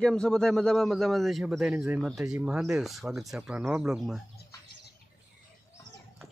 કેમ છો બધા મજામાં? મજામાં છે. બધાની જય માતાજી. મહાદેવ. સ્વાગત છે આપણા નવા બ્લોગમાં.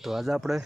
તો આજે આપણે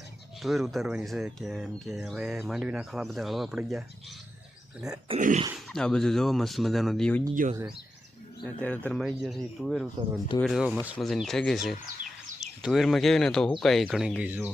તુવેર ઉતારવાની છે કે એમ કે હવે માંડવીના ખાલા બધા હળવા પડી ગયા. અને આ બધું જોવો મસ્ત મજાનો દીવ ઉગી ગયો છે. અત્યારે અત્યારમાં આવી ગયા છે તુવેર ઉતારવાની. તુવેર જોવો મસ્ત મજાની થઈ ગઈ છે. તુવેરમાં કહેવાય ને તો હુકાઈ ઘણી ગઈ જુઓ.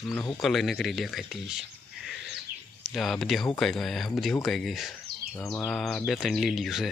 તમને હુકા લઈ નીકળી દેખાતી છે. આ બધી હુકાઈ ગયા બધી હુકાઈ ગઈ છે. આમાં બે ત્રણ લીલીયું છે.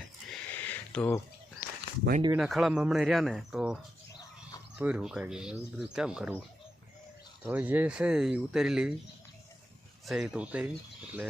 તો માંડવીના ખળામાં હમણાં રહ્યા ને, તો પૂર હુકાઈ ગયું. એવું બધું કેમ કરવું? તો જે છે એ ઉતારી લેવી. છે એ તો ઉતારવી, એટલે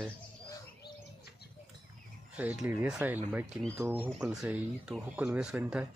એટલી વેસાય ને બાકીની તો હુકલ છે એ તો હુકલ વેસવાની થાય.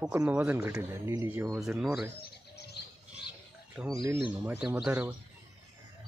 હુકલમાં વજન ઘટી જાય, લીલી જેવો વજન ન રહે. એટલે હું લીલીનું માટે વધારે હોય.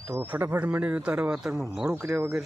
તો ફટાફટ માંડવી ઉતારવા અત્યારમાં મોડું કર્યા વગર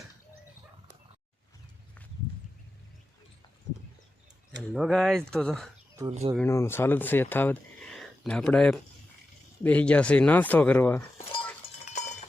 હેલો ગાઈઝ તો તુલસો વીણવાનું ચાલુ જ છે યથાવત. ને આપણે બેસી ગયા છે નાસ્તો કરવા.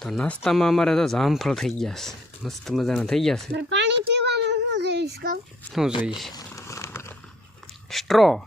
તો નાસ્તામાં અમારે તો જામફળ થઈ ગયા છે. મસ્ત મજાના થઈ ગયા છે. શું જોઈશ સ્ટ્રો.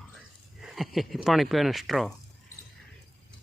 પાણી પીવાનો સ્ટ્રો.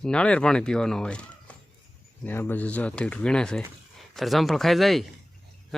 નાળિયેર પાણી પીવાનું હોય. ને આ બાજુ જો અત્યારે વીણે છે. તારે જામફળ ખાઈ જાય?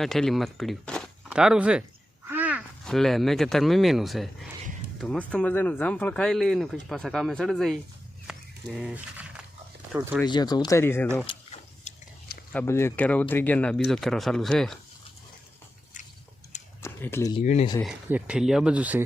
ઠેલી મત પીડ્યું. તારું છે? હા લે મેં કે તાર મમ્મીનું છે. તો મસ્ત મજાનું જામફળ ખાઈ લઈએ ને પછી પાછા કામે ચડી જઈ. ને થોડી થોડી જ્યાં તો ઉતારી છે તો. આ બધે કેરો ઉતરી ગયા ને આ બીજો કેરો ચાલુ છે. એટલી લીવણી છે એક ઠેલી આ બધું છે.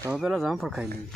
તો પેલા જામફળ ખાઈ લઈએ.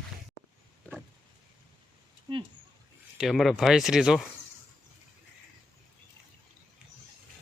કે અમારા ભાઈ શ્રી જો.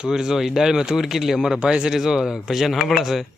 તુર જો એ દાળમાં તુર કેટલી અમારા ભાઈ શ્રી જો ભજન સાંભળાશે છે.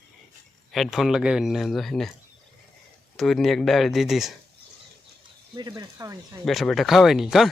હેડફોન લગાવીને જો ને તુરની એક દાળ દીધી છે. બેઠા બેઠા ખાવાની કા?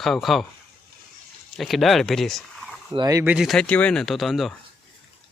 ખાવ ખાવ. આખી દાળ ભરીશ આ બધી થતી હોય ને તો તો અંધો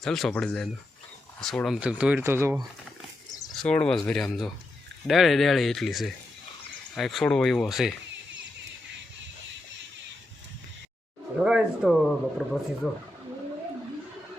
જલસો પડી જાય તો સોળ આમ તો જુઓ તો જો સોળવા જ ભરી આમ જો. દાળે ડાળે એટલી છે. આ એક સોળવો એવો છે. તો બપોર પછી જો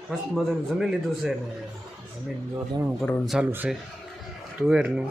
મસ્ત મજાનું જમી લીધું છે ને. જમીન જો દાણું કરવાનું ચાલુ છે. તુવેરનું.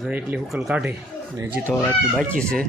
જો એટલી ઉકલ કાઢી ને હજી તો આટલું બાકી છે.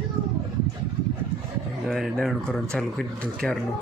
એને દાણું કરવાનું ચાલુ કરી દીધું ક્યારનું.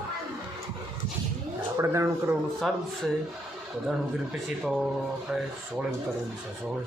આપણે દાણું કરવાનું સારું છે. તો દાણું કરીને પછી તો આપણે સોળે ઉતારવાનું છે, સોળે.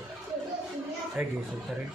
થઈ ગયું છે અત્યારે.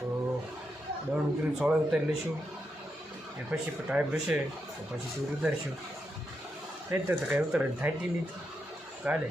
તો દાણું કરીને સોળે ઉતારી લઈશું. એ પછી ટાઈમ રહેશે તો પછી સૂર્ય ઉતારીશું. નહીં તો કાંઈ ઉતારે થાય નહીં. કાલે.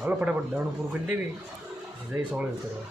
હાલો ફટાફટ દાણું પૂરું કરી દેવી. જઈ સોળે ઉતરવા